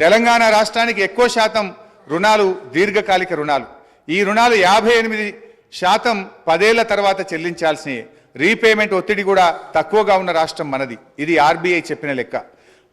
తెలంగాణ రాష్ట్రానికి ఎక్కువ శాతం రుణాలు దీర్ఘకాలిక రుణాలు. ఈ రుణాలు యాభై ఎనిమిది శాతం పదేళ్ళ తర్వాత చెల్లించాల్సినవి రీపేమెంట్ ఒత్తిడి కూడా తక్కువగా ఉన్న రాష్ట్రం మనది. ఇది ఆర్బీఐ చెప్పిన లెక్క.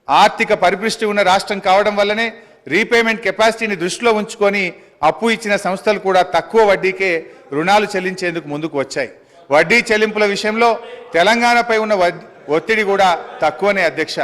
ఆర్థిక పరిపుష్టి ఉన్న రాష్ట్రం కావడం వల్లనే రీపేమెంట్ కెపాసిటీని దృష్టిలో ఉంచుకొని అప్పు ఇచ్చిన సంస్థలు కూడా తక్కువ వడ్డీకే రుణాలు చెల్లించేందుకు ముందుకు వచ్చాయి. వడ్డీ చెల్లింపుల విషయంలో తెలంగాణపై ఉన్న వడ్- ఒత్తిడి కూడా తక్కువనే అధ్యక్ష.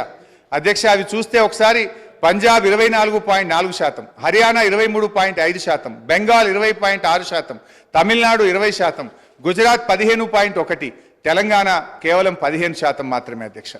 అధ్యక్ష అవి చూస్తే ఒకసారి పంజాబ్ ఇరవై నాలుగు పాయింట్ నాలుగు శాతం హర్యానా ఇరవై మూడు పాయింట్ ఐదు శాతం బెంగాల్ ఇరవై పాయింట్ ఆరు శాతం తమిళనాడు ఇరవై శాతం గుజరాత్ పదిహేను పాయింట్ ఒకటి తెలంగాణ కేవలం పదిహేను శాతం మాత్రమే అధ్యక్ష.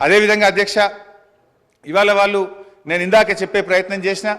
అదేవిధంగా అధ్యక్ష ఇవాళ వాళ్ళు నేను ఇందాక చెప్పే ప్రయత్నం చేసిన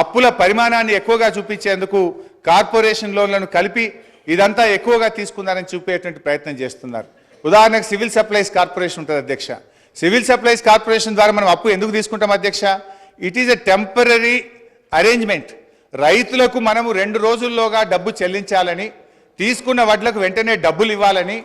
అప్పుల పరిమాణాన్ని ఎక్కువగా చూపించేందుకు కార్పొరేషన్ లోన్లను కలిపి ఇదంతా ఎక్కువగా తీసుకున్నారని చూపేటువంటి ప్రయత్నం చేస్తున్నారు. ఉదాహరణకు సివిల్ సప్లైస్ కార్పొరేషన్ ఉంటుంది అధ్యక్ష. సివిల్ సప్లైస్ కార్పొరేషన్ ద్వారా మనం అప్పు ఎందుకు తీసుకుంటాం అధ్యక్ష? It is a temporary arrangement రైతులకు మనము రెండు రోజుల్లోగా డబ్బు చెల్లించాలని తీసుకున్న వడ్లకు వెంటనే డబ్బులు ఇవ్వాలని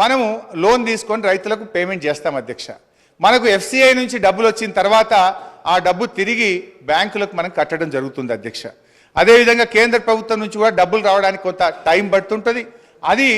మనము లోన్ తీసుకొని రైతులకు పేమెంట్ చేస్తాం అధ్యక్ష. మనకు ఎఫ్సిఐ నుంచి డబ్బులు వచ్చిన తర్వాత ఆ డబ్బు తిరిగి బ్యాంకులకు మనం కట్టడం జరుగుతుంది అధ్యక్ష. అదేవిధంగా కేంద్ర ప్రభుత్వం నుంచి కూడా డబ్బులు రావడానికి కొంత టైం పడుతుంటుంది. అది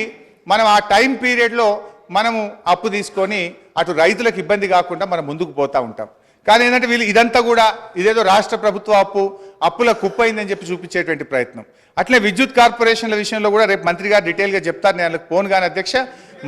మనం ఆ టైం పీరియడ్లో మనము అప్పు తీసుకొని అటు రైతులకు ఇబ్బంది కాకుండా మనం ముందుకు పోతా ఉంటాం. కానీ ఏంటంటే వీళ్ళు ఇదంతా కూడా ఇదేదో రాష్ట్ర ప్రభుత్వ అప్పు అప్పుల కుప్పైందని చెప్పి చూపించేటువంటి ప్రయత్నం. అట్లే విద్యుత్ కార్పొరేషన్ల విషయంలో కూడా రేపు మంత్రి గారు డీటెయిల్గా చెప్తారు. నేను ఫోన్ కానీ అధ్యక్ష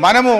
మనము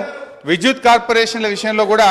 విద్యుత్ కార్పొరేషన్ల విషయంలో కూడా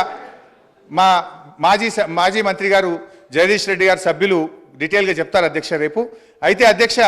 మా మాజీ మాజీ మంత్రి గారు జగదీష్ రెడ్డి గారు సభ్యులు డీటెయిల్గా చెప్తారు అధ్యక్ష రేపు. అయితే అధ్యక్ష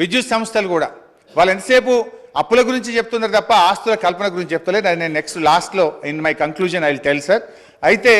విద్యుత్ సంస్థలు కూడా వాళ్ళు ఎంతసేపు అప్పుల గురించి చెప్తున్నారు తప్ప ఆస్తుల కల్పన గురించి చెప్తలేదు. అది నేను నెక్స్ట్ లాస్ట్లో in my conclusion I will tell sir. అయితే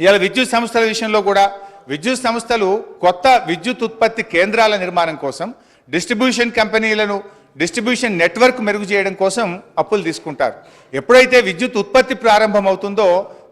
ఇవాళ విద్యుత్ సంస్థల విషయంలో కూడా విద్యుత్ సంస్థలు కొత్త విద్యుత్ ఉత్పత్తి కేంద్రాల నిర్మాణం కోసం డిస్ట్రిబ్యూషన్ కంపెనీలను డిస్ట్రిబ్యూషన్ నెట్వర్క్ మెరుగు చేయడం కోసం అప్పులు తీసుకుంటారు. ఎప్పుడైతే విద్యుత్ ఉత్పత్తి ప్రారంభం అవుతుందో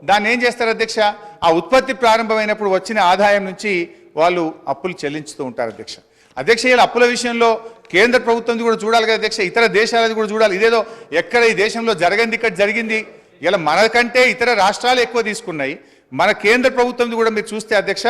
దాన్ని ఏం చేస్తారు అధ్యక్ష? ఆ ఉత్పత్తి ప్రారంభమైనప్పుడు వచ్చిన ఆదాయం నుంచి వాళ్ళు అప్పులు చెల్లించుతూ ఉంటారు అధ్యక్ష. అధ్యక్ష ఇలా అప్పుల విషయంలో కేంద్ర ప్రభుత్వం కూడా చూడాలి కదా అధ్యక్ష ఇతర దేశాలది కూడా చూడాలి. ఇదేదో ఎక్కడ ఈ దేశంలో జరగంది ఇక్కడ జరిగింది ఇలా మనకంటే ఇతర రాష్ట్రాలు ఎక్కువ తీసుకున్నాయి. మన కేంద్ర ప్రభుత్వం కూడా మీరు చూస్తే అధ్యక్ష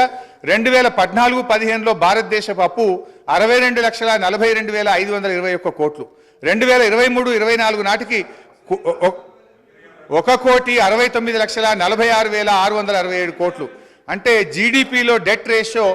రెండు వేల పద్నాలుగు పదిహేనులో భారతదేశపు అప్పు అరవై రెండు లక్షల నలభై రెండు వేల ఐదు వందల ఇరవై ఒక్క కోట్లు. రెండు వేల ఇరవై మూడు ఇరవై నాలుగు నాటికి ఒక కోటి అరవై తొమ్మిది లక్షల నలభై ఆరు వేల ఆరు వందల అరవై ఏడు కోట్లు. అంటే జీడిపిలో డెట్ రేషియో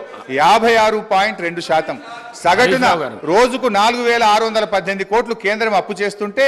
యాభై ఆరు పాయింట్ రెండు శాతం. సగటున. రోజుకు నాలుగు వేల ఆరు వందల పద్దెనిమిది కోట్లు కేంద్రం అప్పు చేస్తుంటే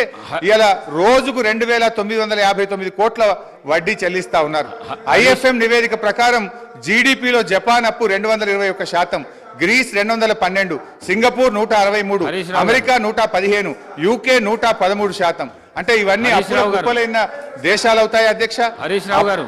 ఇలా రోజుకు రెండు వేల తొమ్మిది వందల యాభై తొమ్మిది కోట్ల వడ్డీ చెల్లిస్తా ఉన్నారు ఐఎఫ్ఎం నివేదిక ప్రకారం జీడిపిలో జపాన్ అప్పు రెండు వందల ఇరవై ఒక్క శాతం గ్రీస్ రెండు వందల పన్నెండు సింగపూర్ నూట అరవై మూడు. అమెరికా నూట పదిహేను యూకే నూట పదమూడు శాతం అంటే ఇవన్నీ హరీష్ అప్పుల రావు గారు. కుప్పలైన దేశాలు అవుతాయి అధ్యక్ష హరీష్ రావు గారు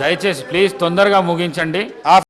దయచేసి ప్లీజ్ తొందరగా ముగించండి